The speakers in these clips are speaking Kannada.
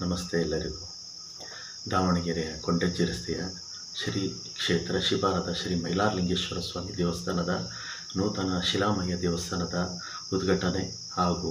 ನಮಸ್ತೆ ಎಲ್ಲರಿಗೂ. ದಾವಣಗೆರೆಯ ಕೊಂಡಜ್ಜಿ ರಸ್ತೆಯ ಶ್ರೀ ಕ್ಷೇತ್ರ ಶಿಬಾರದ ಶ್ರೀ ಮೈಲಾರಲಿಂಗೇಶ್ವರ ಸ್ವಾಮಿ ದೇವಸ್ಥಾನದ ನೂತನ ಶಿಲಾಮಯ ದೇವಸ್ಥಾನದ ಉದ್ಘಾಟನೆ ಹಾಗೂ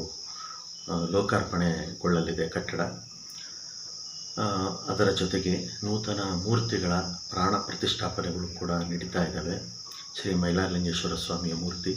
ಲೋಕಾರ್ಪಣೆಗೊಳ್ಳಲಿದೆ ಕಟ್ಟಡ. ಅದರ ಜೊತೆಗೆ ನೂತನ ಮೂರ್ತಿಗಳ ಪ್ರಾಣ ಪ್ರತಿಷ್ಠಾಪನೆಗಳು ಕೂಡ ನಡೀತಾ ಇದ್ದಾವೆ. ಶ್ರೀ ಮೈಲಾರಲಿಂಗೇಶ್ವರ ಸ್ವಾಮಿಯ ಮೂರ್ತಿ,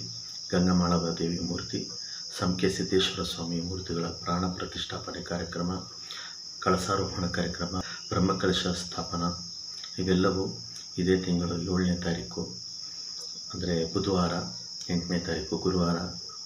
ಗಂಗಮಾಳವ ದೇವಿಯ ಮೂರ್ತಿ, ಸಂಕೆ ಸಿದ್ದೇಶ್ವರ ಸ್ವಾಮಿಯ ಮೂರ್ತಿಗಳ ಪ್ರಾಣ ಪ್ರತಿಷ್ಠಾಪನೆ ಕಾರ್ಯಕ್ರಮ ಕಳಸಾರೋಹಣ ಕಾರ್ಯಕ್ರಮ, ಬ್ರಹ್ಮಕಲಶ ಸ್ಥಾಪನಾ, ಇವೆಲ್ಲವೂ ಇದೇ ತಿಂಗಳು ಏಳನೇ ತಾರೀಕು, ಅಂದರೆ ಬುಧವಾರ, ಎಂಟನೇ ತಾರೀಕು ಗುರುವಾರ,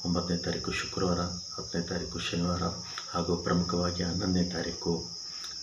ಒಂಬತ್ತನೇ ತಾರೀಕು ಶುಕ್ರವಾರ, ಹತ್ತನೇ ತಾರೀಕು ಶನಿವಾರ, ಹಾಗೂ ಪ್ರಮುಖವಾಗಿ ಹನ್ನೊಂದನೇ ತಾರೀಕು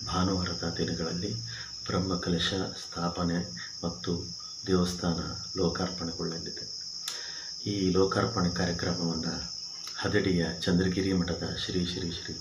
ಭಾನುವಾರದ ದಿನಗಳಲ್ಲಿ ಬ್ರಹ್ಮಕಲಶ ಸ್ಥಾಪನೆ ಮತ್ತು ದೇವಸ್ಥಾನ ಲೋಕಾರ್ಪಣೆಗೊಳ್ಳಲಿದೆ. ಈ ಲೋಕಾರ್ಪಣೆ ಕಾರ್ಯಕ್ರಮವನ್ನು ಹದಡಿಯ ಚಂದ್ರಗಿರಿ ಮಠದ ಶ್ರೀ ಶ್ರೀ ಶ್ರೀ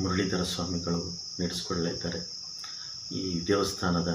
ಮುರಳೀಧರ ಸ್ವಾಮಿಗಳು ನಡೆಸಿಕೊಳ್ಳಲಿದ್ದಾರೆ. ಈ ದೇವಸ್ಥಾನದ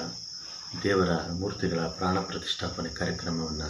ದೇವರ ಮೂರ್ತಿಗಳ ಪ್ರಾಣ ಪ್ರತಿಷ್ಠಾಪನೆ ಕಾರ್ಯಕ್ರಮವನ್ನು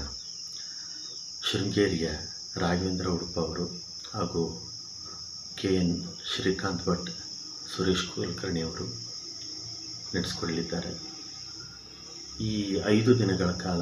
ಶೃಂಗೇರಿಯ ರಾಘವೇಂದ್ರ ಉಡುಪ ಅವರು ಹಾಗೂ ಕೆ ಎನ್ ಶ್ರೀಕಾಂತ್ ಭಟ್, ಸುರೇಶ್ ಕುಲಕರ್ಣಿ ಅವರು ನಡೆಸಿಕೊಳ್ಳಲಿದ್ದಾರೆ. ಈ ಐದು ದಿನಗಳ ಕಾಲ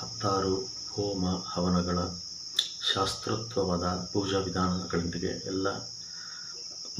ಹತ್ತಾರು ಹೋಮ ಹವನಗಳ ಶಾಸ್ತ್ರೋತ್ವವಾದ ಪೂಜಾ ವಿಧಾನಗಳೊಂದಿಗೆ ಎಲ್ಲ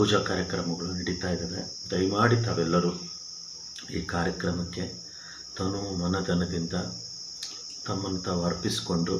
ಪೂಜಾ ಕಾರ್ಯಕ್ರಮಗಳು ನಡೀತಾ ಇದ್ದಾವೆ. ದಯಮಾಡಿ ತಾವೆಲ್ಲರೂ ಈ ಕಾರ್ಯಕ್ರಮಕ್ಕೆ ತನು ಮನಧನದಿಂದ ತಮ್ಮನ್ನು ತಾವು ಅರ್ಪಿಸಿಕೊಂಡು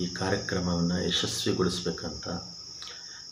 ಈ ಕಾರ್ಯಕ್ರಮವನ್ನು ಯಶಸ್ವಿಗೊಳಿಸಬೇಕಂತ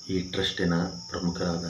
ಈ ಟ್ರಸ್ಟಿನ ಪ್ರಮುಖರಾದ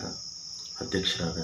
ಅಧ್ಯಕ್ಷರಾದ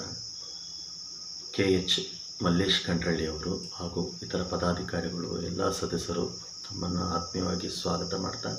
ಕೆ ಎಚ್ ಮಲ್ಲೇಶ್ ಕಂಡ್ರಳ್ಳಿ ಅವರು ಹಾಗೂ ಇತರ ಪದಾಧಿಕಾರಿಗಳು, ಎಲ್ಲ ಸದಸ್ಯರು ತಮ್ಮನ್ನು ಆತ್ಮೀಯವಾಗಿ ಸ್ವಾಗತ ಮಾಡ್ತಾ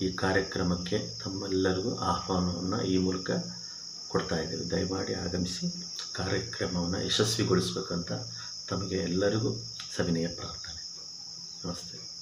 ಈ ಕಾರ್ಯಕ್ರಮಕ್ಕೆ ತಮ್ಮೆಲ್ಲರಿಗೂ ಆಹ್ವಾನವನ್ನು ಈ ಮೂಲಕ ಕೊಡ್ತಾ ಇದ್ದೀವಿ ದಯಮಾಡಿ ಆಗಮಿಸಿ ಕಾರ್ಯಕ್ರಮವನ್ನು ಯಶಸ್ವಿಗೊಳಿಸಬೇಕಂತ ತಮಗೆ ಎಲ್ಲರಿಗೂ ಸವಿನಯ ಪ್ರಾರ್ಥನೆ. ನಮಸ್ತೆ.